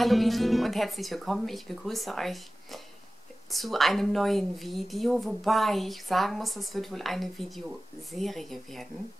Hallo ihr Lieben und herzlich willkommen. Ich begrüße euch zu einem neuen Video, wobei ich sagen muss, das wird wohl eine Videoserie werden.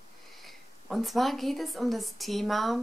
Und zwar geht es um das Thema,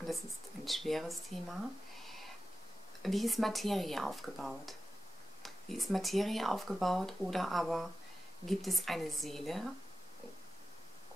und das ist ein schweres Thema, wie ist Materie aufgebaut? Wie ist Materie aufgebaut oder aber gibt es eine Seele?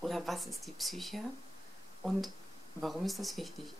Oder was ist die Psyche? Und warum ist das wichtig?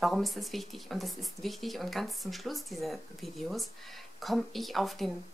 Warum ist das wichtig? Und das ist wichtig und ganz zum Schluss dieser Videos komme ich auf den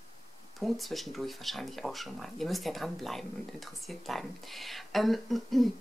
Punkt zwischendurch wahrscheinlich auch schon mal. Ihr müsst ja dranbleiben und interessiert bleiben. Ähm,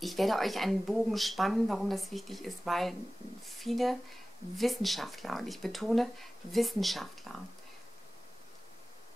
ich werde euch einen Bogen spannen, warum das wichtig ist, weil viele Wissenschaftler, und ich betone Wissenschaftler,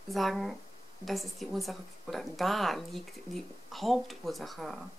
sagen, das ist die Ursache, oder da liegt die Hauptursache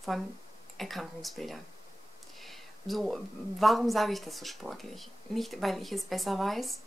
von Erkrankungsbildern. So, warum sage ich das so sportlich? Nicht, weil ich es besser weiß,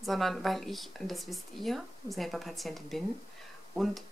sondern weil ich, das wisst ihr, selber Patientin bin und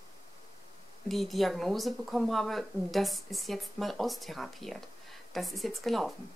die Diagnose bekommen habe, das ist jetzt mal austherapiert. Das ist jetzt gelaufen.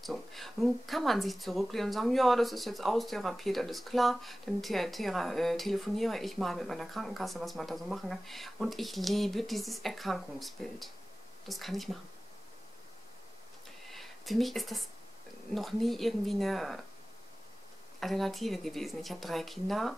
So, nun kann man sich zurücklehnen und sagen, ja, das ist jetzt austherapiert, alles klar, dann te te äh, telefoniere ich mal mit meiner Krankenkasse, was man da so machen kann. Und ich lebe dieses Erkrankungsbild. Das kann ich machen für mich ist das noch nie irgendwie eine Alternative gewesen. Ich habe drei Kinder,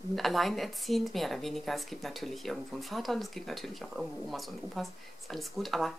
bin alleinerziehend, mehr oder weniger. Es gibt natürlich irgendwo einen Vater und es gibt natürlich auch irgendwo Omas und Opas. Ist alles gut, aber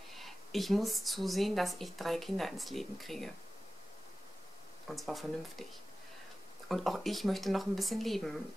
ich muss zusehen, dass ich drei Kinder ins Leben kriege. Und zwar vernünftig. Und auch ich möchte noch ein bisschen leben.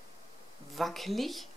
Wackelig,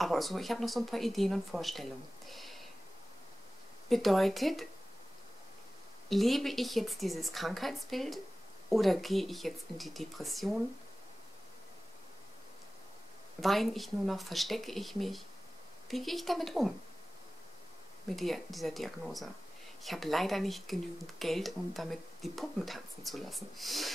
aber so, ich habe noch so ein paar Ideen und Vorstellungen. Bedeutet, lebe ich jetzt dieses Krankheitsbild oder gehe ich jetzt in die Depression? Weine ich nur noch, verstecke ich mich? Wie gehe ich damit um? Mit dieser Diagnose. Ich habe leider nicht genügend Geld, um damit die Puppen tanzen zu lassen.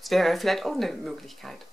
Das wäre vielleicht auch eine Möglichkeit.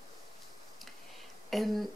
Ähm,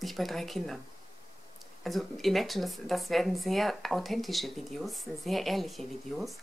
nicht bei drei Kindern also ihr merkt schon, das, das werden sehr authentische Videos, sehr ehrliche Videos.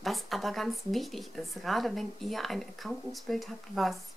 Was aber ganz wichtig ist, gerade wenn ihr ein Erkrankungsbild habt, was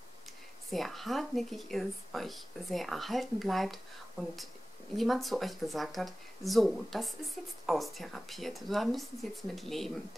sehr hartnäckig ist, euch sehr erhalten bleibt und jemand zu euch gesagt hat, so, das ist jetzt austherapiert, da müssen Sie jetzt mit leben.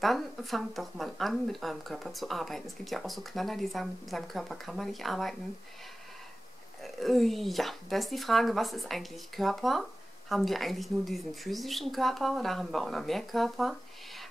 Dann fangt doch mal an, mit eurem Körper zu arbeiten. Es gibt ja auch so Knaller, die sagen, mit seinem Körper kann man nicht arbeiten. Äh, ja, da ist die Frage, was ist eigentlich Körper? Haben wir eigentlich nur diesen physischen Körper oder haben wir auch noch mehr Körper?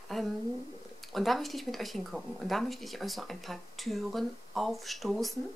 Ähm, und da möchte ich mit euch hingucken. Und da möchte ich euch so ein paar Türen aufstoßen,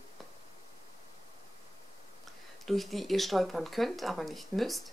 durch die ihr stolpern könnt, aber nicht müsst,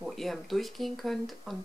wo ihr durchgehen könnt und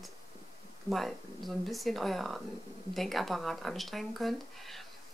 mal so ein bisschen euer Denkapparat anstrengen könnt,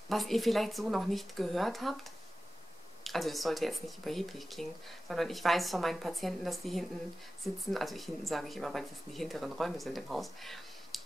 was ihr vielleicht so noch nicht gehört habt also das sollte jetzt nicht überheblich klingen, sondern ich weiß von meinen Patienten, dass die hinten sitzen, also ich hinten sage ich immer, weil das die hinteren Räume sind im Haus,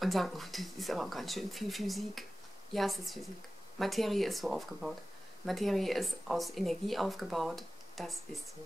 und sagen, oh, das ist aber ganz schön viel Physik. Ja, es ist Physik. Materie ist so aufgebaut. Materie ist aus Energie aufgebaut. Das ist so.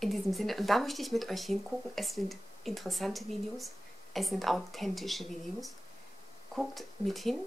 In diesem Sinne, und da möchte ich mit euch hingucken. Es sind interessante Videos. Es sind authentische Videos. Guckt mit hin.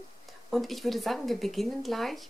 Und ich würde sagen, wir beginnen gleich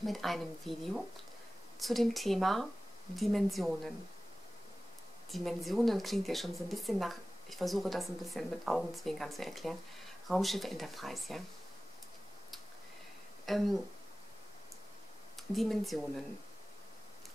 mit einem Video zu dem Thema Dimensionen. Dimensionen klingt ja schon so ein bisschen nach, ich versuche das ein bisschen mit Augenzwinkern zu erklären, Raumschiff Enterprise, ja. Ähm, Dimensionen.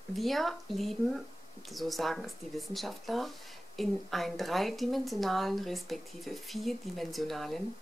Wir leben, so sagen es die Wissenschaftler, in einem dreidimensionalen respektive vierdimensionalen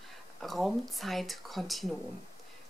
Raumzeitkontinuum.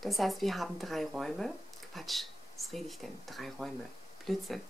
Das heißt, wir haben drei Räume, Quatsch, was rede ich denn? Drei Räume. Blödsinn.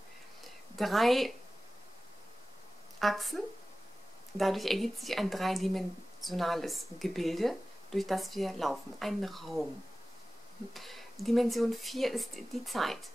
Drei Achsen. Dadurch ergibt sich ein dreidimensionales Gebilde, durch das wir laufen. Ein Raum. Dimension 4 ist die Zeit.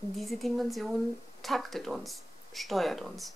Diese Dimension taktet uns, steuert uns.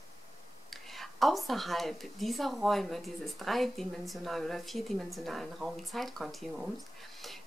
Außerhalb dieser Räume, dieses dreidimensionalen oder vierdimensionalen Raum-Zeit-Kontinuums,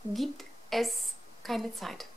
gibt es keine Zeit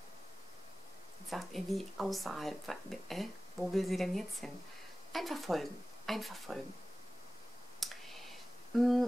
sagt ihr, wie außerhalb. Äh, wo will sie denn jetzt hin? Einfach folgen. Einfach folgen. Mm,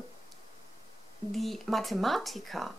die Mathematiker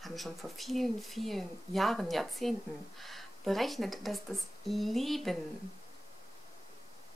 haben schon vor vielen, vielen Jahren, Jahrzehnten berechnet, dass das Leben,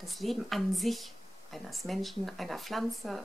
das Leben an sich eines Menschen, einer Pflanze,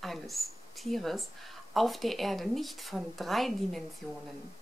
eines Tieres auf der Erde nicht von drei Dimensionen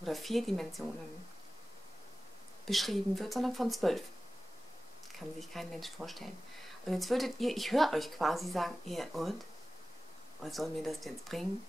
oder vier Dimensionen beschrieben wird, sondern von zwölf. Kann sich kein Mensch vorstellen. Und jetzt würdet ihr, ich höre euch quasi sagen, ihr und? Was soll mir das jetzt bringen?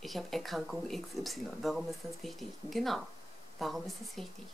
Ich habe Erkrankung XY. Warum ist das wichtig? Genau. Warum ist das wichtig?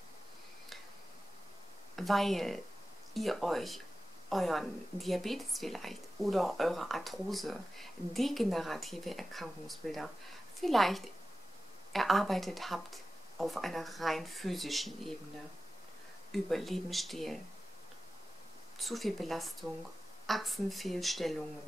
Weil ihr euch euren Diabetes vielleicht oder eure Arthrose, degenerative Erkrankungsbilder vielleicht erarbeitet habt auf einer rein physischen Ebene über Lebensstil, zu viel Belastung, Achsenfehlstellungen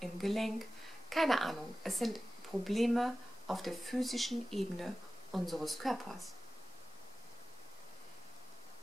im Gelenk, keine Ahnung. Es sind Probleme auf der physischen Ebene unseres Körpers.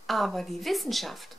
Aber die Wissenschaft,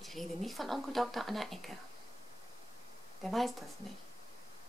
ich rede nicht von Onkel Doktor an der Ecke, der weiß das nicht.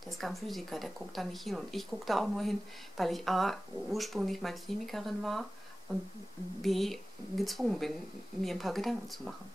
Der ist kein Physiker, der guckt da nicht hin. Und ich gucke da auch nur hin, weil ich A, ursprünglich mal Chemikerin war und B, gezwungen bin, mir ein paar Gedanken zu machen.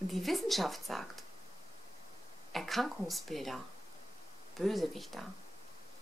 Die Wissenschaft sagt, Erkrankungsbilder, Bösewichter,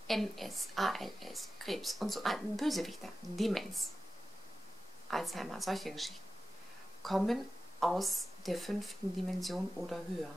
MS, ALS, Krebs und so Bösewichter, Demenz, Alzheimer, solche Geschichten, kommen aus der fünften Dimension oder höher.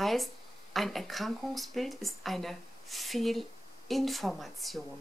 Heißt, ein Erkrankungsbild ist eine Fehlinformation.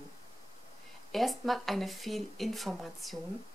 Erstmal eine Fehlinformation,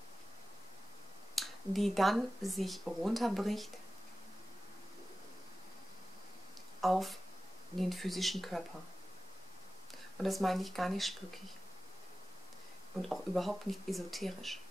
die dann sich runterbricht auf den physischen Körper. Und das meine ich gar nicht spückig und auch überhaupt nicht esoterisch,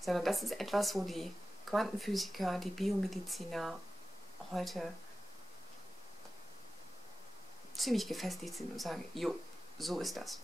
sondern das ist etwas, wo die Quantenphysiker, die Biomediziner heute ziemlich gefestigt sind und sagen, jo, so ist das.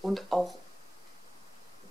Und auch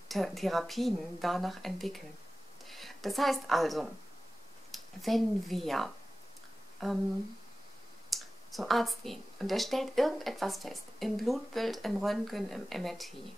Therapien danach entwickeln. Das heißt also, wenn wir ähm, zum Arzt gehen und der stellt irgendetwas fest, im Blutbild, im Röntgen, im MRT,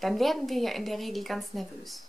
dann werden wir ja in der Regel ganz nervös.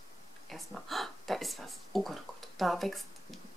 Erstmal, oh, da ist was, oh Gott, oh Gott, da wächst,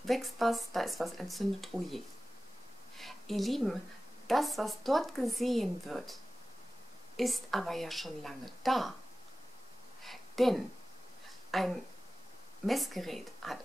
wächst was, da ist was entzündet, oh je. Ihr Lieben, das, was dort gesehen wird, ist aber ja schon lange da. Denn ein Messgerät hat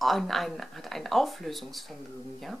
ein, hat ein Auflösungsvermögen, ja?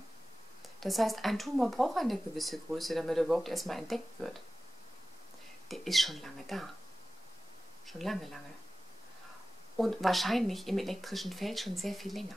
Das heißt, ein Tumor braucht eine gewisse Größe, damit er überhaupt erstmal entdeckt wird. Der ist schon lange da. Schon lange, lange. Und wahrscheinlich im elektrischen Feld schon sehr viel länger.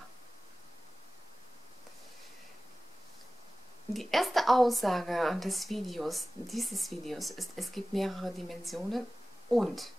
Die erste Aussage des Videos, dieses Videos ist, es gibt mehrere Dimensionen und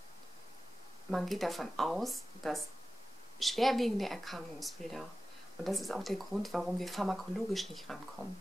man geht davon aus, dass schwerwiegende Erkrankungsbilder, und das ist auch der Grund, warum wir pharmakologisch nicht rankommen,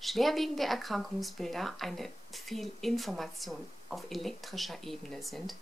schwerwiegende Erkrankungsbilder eine Fehlinformation auf elektrischer Ebene sind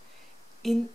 in,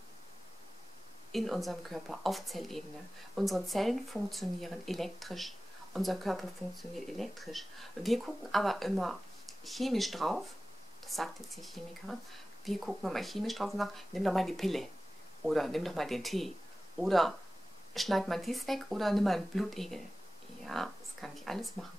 in unserem Körper, auf Zellebene. Unsere Zellen funktionieren elektrisch, unser Körper funktioniert elektrisch. Wir gucken aber immer chemisch drauf, das sagt jetzt die Chemikerin, wir gucken immer chemisch drauf und sagen, nimm doch mal die Pille oder nimm doch mal den Tee oder schneid mal dies weg oder nimm mal einen Blutegel. Ja, das kann ich alles machen.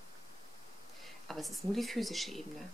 Aber es ist nur die physische Ebene.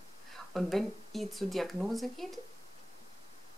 Und wenn ihr zur Diagnose geht,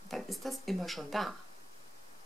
dann ist das immer schon da.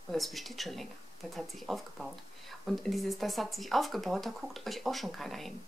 Und das besteht schon länger. Das hat sich aufgebaut. Und dieses, das hat sich aufgebaut, da guckt euch auch schon keiner hin.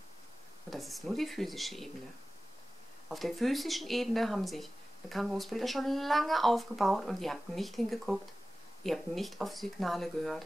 Und das ist nur die physische Ebene. Auf der physischen Ebene haben sich Erkrankungsbilder schon lange aufgebaut und ihr habt nicht hingeguckt, ihr habt nicht auf Signale gehört.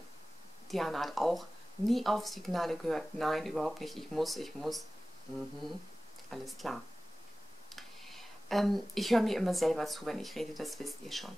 Diana hat auch nie auf Signale gehört. Nein, überhaupt nicht. Ich muss, ich muss. Mhm. Alles klar. Ähm, ich höre mir immer selber zu, wenn ich rede, das wisst ihr schon.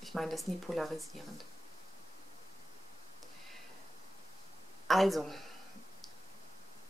Ich meine das nie polarisierend. Also,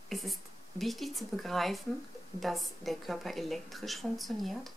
es ist wichtig zu begreifen, dass der Körper elektrisch funktioniert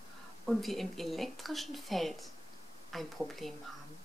und wir im elektrischen Feld ein Problem haben.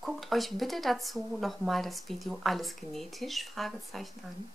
Guckt euch bitte dazu nochmal das Video Alles genetisch an.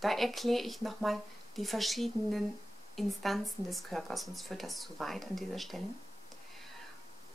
Da erkläre ich nochmal die verschiedenen Instanzen des Körpers, sonst führt das zu weit an dieser Stelle.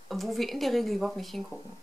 Wo wir in der Regel überhaupt nicht hingucken,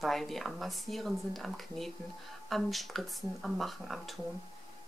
weil wir am Massieren sind, am Kneten, am Spritzen, am Machen, am Tun.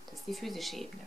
Das ist die physische Ebene.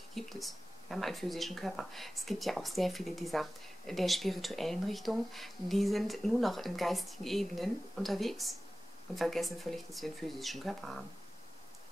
Die gibt es. Wir haben einen physischen Körper. Es gibt ja auch sehr viele dieser der spirituellen Richtung, die sind nur noch in geistigen Ebenen unterwegs und vergessen völlig, dass wir einen physischen Körper haben.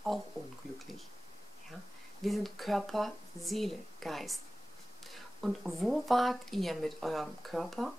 Auch unglücklich. Ja? Wir sind Körper, Seele, Geist. Und wo wart ihr mit eurem Körper?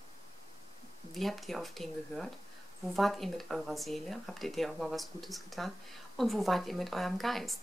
Wie habt ihr auf den gehört? Wo wart ihr mit eurer Seele? Habt ihr dir auch mal was Gutes getan? Und wo wart ihr mit eurem Geist?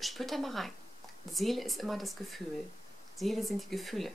Spürt da mal rein. Seele ist immer das Gefühl. Seele sind die Gefühle.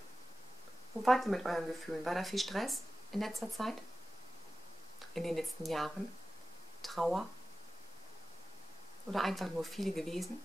Wo wart ihr mit euren Gefühlen? War da viel Stress in letzter Zeit? In den letzten Jahren? Trauer? Oder einfach nur viele gewesen?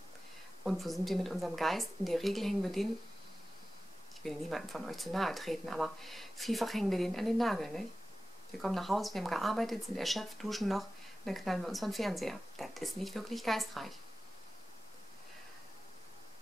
Und wo sind wir mit unserem Geist? In der Regel hängen wir den, will niemandem von euch zu nahe treten, aber vielfach hängen wir den an den Nagel, nicht? Wir kommen nach Hause, wir haben gearbeitet, sind erschöpft, duschen noch, dann knallen wir uns von Fernseher. Das ist nicht wirklich geistreich.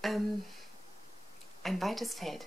Ähm, ein weites Feld,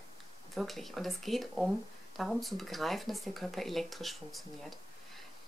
wirklich. Und es geht um darum zu begreifen, dass der Körper elektrisch funktioniert.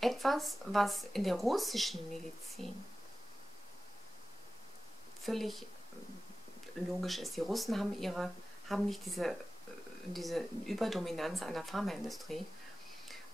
Etwas, was in der russischen Medizin völlig logisch ist. Die Russen haben ihre, haben nicht diese, diese Überdominanz einer Pharmaindustrie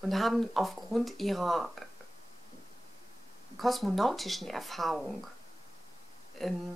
und haben aufgrund ihrer kosmonautischen Erfahrung ähm,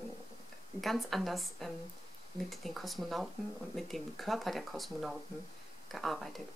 ganz anders ähm, mit den Kosmonauten und mit dem Körper der Kosmonauten gearbeitet.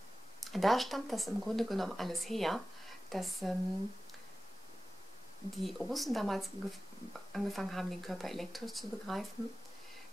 Da stammt das im Grunde genommen alles her, dass ähm, die Russen damals angefangen haben, den Körper elektrisch zu begreifen,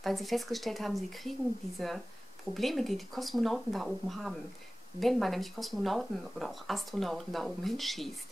weil sie festgestellt haben, sie kriegen diese Probleme, die die Kosmonauten da oben haben, wenn man nämlich Kosmonauten oder auch Astronauten da oben hinschießt,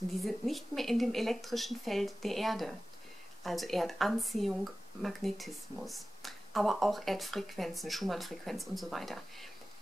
die sind nicht mehr in dem elektrischen Feld der Erde, also Erdanziehung, Magnetismus, aber auch Erdfrequenzen, Schumann-Frequenz und so weiter,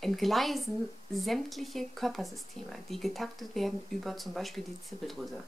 entgleisen sämtliche Körpersysteme, die getaktet werden über zum Beispiel die Zirbeldrüse.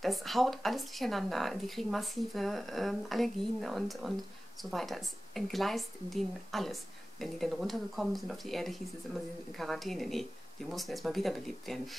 Das haut alles durcheinander, die kriegen massive ähm, Allergien und, und so weiter. Es entgleist denen alles. Wenn die dann runtergekommen sind auf die Erde, hieß es immer, sie sind in Quarantäne. Nee, die mussten erstmal wiederbelebt werden.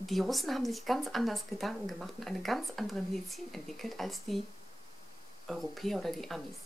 Die Russen haben sich ganz anders Gedanken gemacht und eine ganz andere Medizin entwickelt als die Europäer oder die Amis.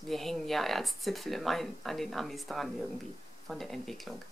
Wir hängen ja als Zipfel immer an den Amis dran irgendwie von der Entwicklung.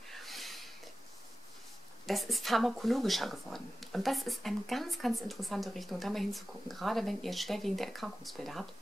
Das ist pharmakologischer geworden. Und das ist eine ganz, ganz interessante Richtung, da mal hinzugucken. Gerade wenn ihr schwerwiegende Erkrankungsbilder habt,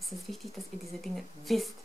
ist es wichtig, dass ihr diese Dinge wisst.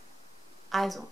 Also,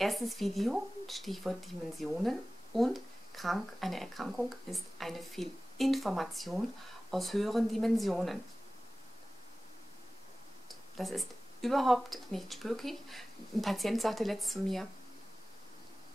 erstes Video, Stichwort Dimensionen und krank, eine Erkrankung ist eine Fehlinformation aus höheren Dimensionen. Das ist überhaupt nicht spökig. Ein Patient sagte letztens zu mir,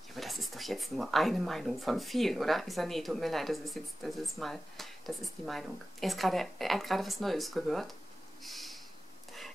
ja, aber das ist doch jetzt nur eine Meinung von vielen, oder? Ich sage, nee, tut mir leid, das ist jetzt, das ist mal, das ist die Meinung. Er, ist grade, er hat gerade was Neues gehört.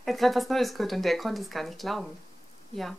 Er hat gerade was Neues gehört und der konnte es gar nicht glauben. Ja,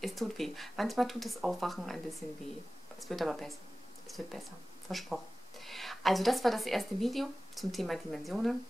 es tut weh. Manchmal tut das Aufwachen ein bisschen weh. Es wird aber besser. Es wird besser. Versprochen. Also das war das erste Video zum Thema Dimensionen.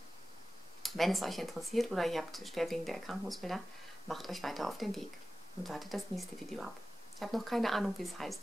Wenn es euch interessiert oder ihr habt schwerwiegende Erkrankungsbilder, macht euch weiter auf den Weg und wartet das nächste Video ab. Ich habe noch keine Ahnung, wie es heißt.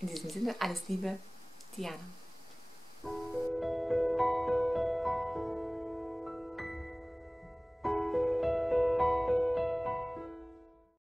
In diesem Sinne, alles Liebe, Diana.